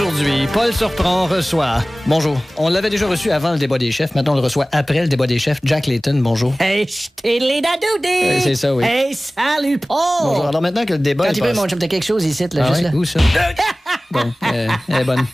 Aujourd'hui, Paul Surprend reçoit. Bonjour. On l'avait déjà reçu avant le débat des chefs. Maintenant, on le reçoit après le débat des chefs. Jack Layton, bonjour. Hey, les dadoudis! Euh, c'est ça, oui. Hey, salut, Paul! Bonjour. Alors maintenant que le débat Quand veux, passé- mon chum, t'as quelque chose ici, là, Ah juste ouais? là. Où ça? bon, euh, elle est bonne.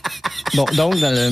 Bon, donc, dans le,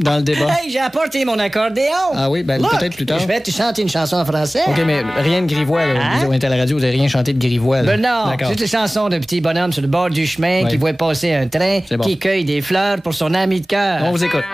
dans le débat. Hey, j'ai apporté mon accordéon! Ah oui, ben, peut-être plus tard. Je vais te chanter une chanson en français. OK, mais rien de grivois. Hein? Vous, était à la radio, vous n'avez rien chanté de grivois, là. Ben non, c'est une chanson de petit bonhomme sur le bord du chemin qui voit passer un train, bon. qui cueille des fleurs pour son ami de cœur. On vous écoute.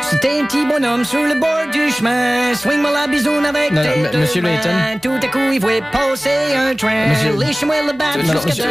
C'était un petit bonhomme sur le bord du chemin. Swing-moi la bisoune avec Non, non, tes m- deux Monsieur mains. Layton. Tout à coup, il voit passer un train. Monsieur- le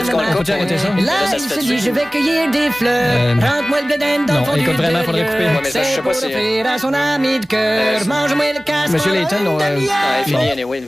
jusqu'à demain. faut-tu arrêter ça? Là, il se dit, je vais cueillir des fleurs. Euh, Rentre-moi le bledin dans le fond écoute, du vraiment, faudrait couper. derrière. Ouais, mais ça, je sais C'est pas pour si- offrir à son ami de cœur. Mange-moi le casse Monsieur Layton, on. Ah, anyway.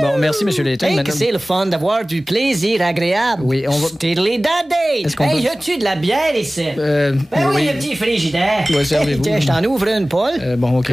Bon, merci, Monsieur Layton. Hey, que c'est le fun d'avoir du plaisir agréable. Oui, on va- les dadés. Est-ce qu'on Hey, peut- y a-tu de la bière ici? Euh, Ben oui, oui. le petit frigidaire. Ouais, servez-vous. Tiens, je t'en ouvre une, Paul. Euh, bon, OK.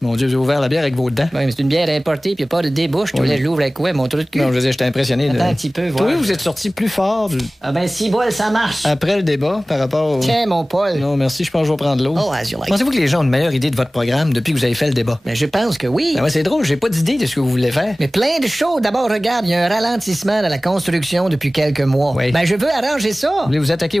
Mon Dieu, avez ouvert la bière avec vos dents. Ouais, mais c'est une bière importée, puis pas de débouche. Tu Oui. voulais que je l'ouvre avec quoi, mon truc de cul? Non, je veux dire, j'étais impressionné. de- Attends un petit peu, voir. Toi, vous êtes sorti plus fort du- Ah ben, si bol, ça marche. après le débat par rapport au... Tiens, mon Paul. Non, merci, je pense que je vais prendre l'eau. Oh, as you like. Pensez-vous que les gens ont une meilleure idée de votre programme depuis que vous avez fait le débat? Mais je pense que oui. Ben ouais, c'est drôle, j'ai pas d'idée de ce que vous voulez faire. Mais plein de choses. D'abord, regarde, il y a un ralentissement dans la construction depuis quelques mois. Oui. Ben, je veux arranger ça. Vous voulez vous attaquer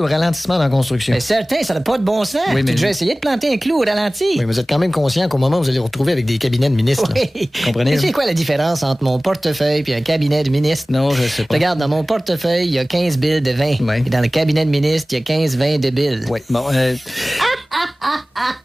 au ralentissement dans la construction? Mais certain, ça n'a pas de bon sens. Oui, mais- déjà essayé de planter un clou au ralenti? Oui, mais vous êtes quand même conscient qu'au moment où vous allez vous retrouver avec des cabinets de ministres. Oui. Comprenez? Mais c'est quoi la différence entre mon portefeuille et un cabinet de ministre? Non, je sais pas. Regarde, dans mon portefeuille, il y a 15 billes de vin. Ouais. Et dans le cabinet de ministre, il y a 15 vins de billes. Oui, bon. euh,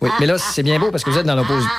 Oui, mais là, c'est bien beau parce que vous êtes dans l'opposition.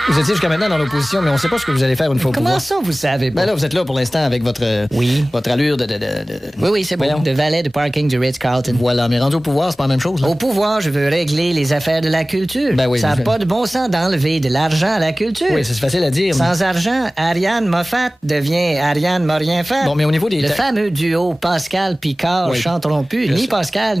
Vous étiez jusqu'à maintenant dans l'opposition, mais on sait pas ce que vous allez faire une fois au Comment pouvoir. ça, vous savez pas? Ben là, vous êtes là pour l'instant avec votre. Oui. Votre allure de. de, de- de- oui, oui, c'est bon. Voyons. De valet de parking du Ritz-Carlton. Voilà, mais rendu au pouvoir, c'est pas la même chose. là. Au pouvoir, je veux régler les affaires de la culture. Ben oui, ça n'a pas de bon sens d'enlever de l'argent à la culture. Oui, c'est facile à dire. mais- Sans argent, Ariane Moffat devient Ariane m'a rien fait. Bon, mais au niveau des Le fameux duo Pascal-Picard Oui. chanteront plus. Ni. Pascal,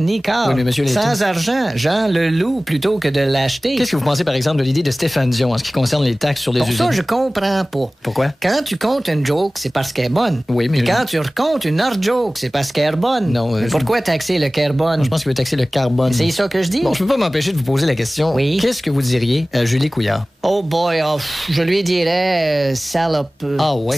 ni Carl. Oui, mais monsieur Sans argent, Jean le loue plutôt que de l'acheter. Qu'est-ce que vous pensez, par exemple, de l'idée de Stéphane Dion en ce qui concerne les taxes sur les Pour usines? ça, je comprends pas. Pourquoi? Quand tu comptes une joke, c'est parce qu'elle est bonne. Oui, mais- Puis quand tu recomptes une autre joke, c'est parce qu'elle est bonne. Non, euh, Mais Pourquoi taxer le carbone? Je pense qu'il veut taxer le carbone. C'est ça que je dis. Bon, je peux pas m'empêcher de vous poser la question. Oui. Qu'est-ce que vous diriez à Julie Couillard? Oh boy, oh, je lui dirais, euh, n'a Ah ouais?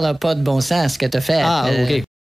n'a pas de bon sens ce que tu fait. Ah, Euh, OK.